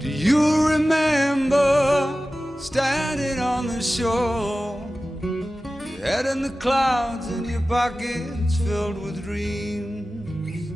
Do you remember standing on the shore? Your head in the clouds and your pockets filled with dreams.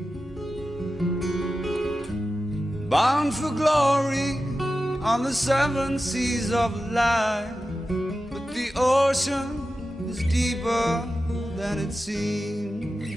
Bound for glory on the seven seas of life. But the ocean is deeper than it seems.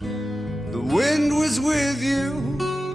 The wind was with you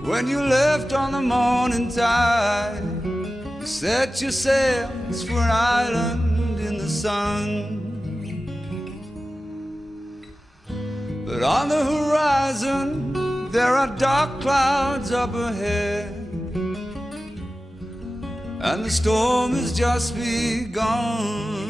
when you left on the morning tide. You set your sails for an island in the sun. But on the horizon, there are dark clouds up ahead. And the storm has just begun.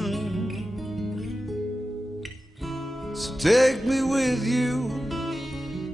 So take me with you,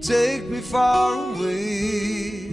take me far away.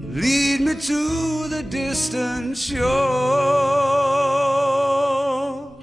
Lead me to the distant shore.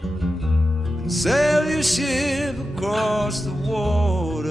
And sail your ship across the water.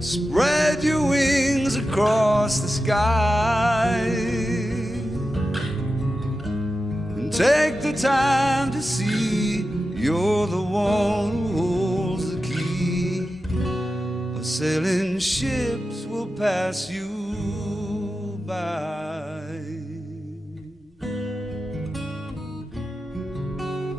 Spread your wings across the sky. And take the time to see you're the one sailing ships will pass you by.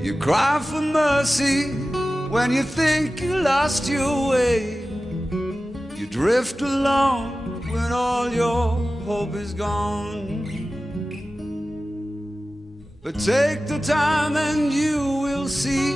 You cry for mercy when you think you lost your way. You drift along when all your hope is gone. But take the time and you will see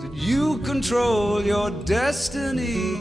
that you control your destiny.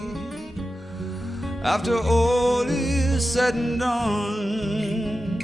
After all is said and done.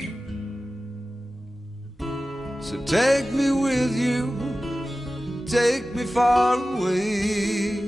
So take me with you take me far away.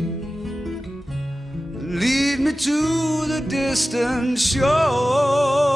Lead me to the distant shore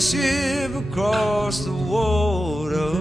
ship across the water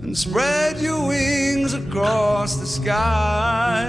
and spread your wings across the sky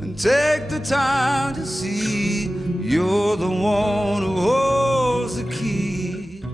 and take the time to see you're the one who holds the key.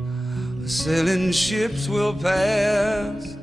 Sailing ships will pass.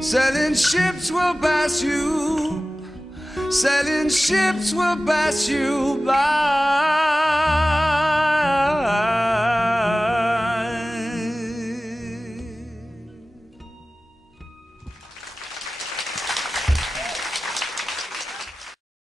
Sailing ships will pass you. Sailing ships will pass you by.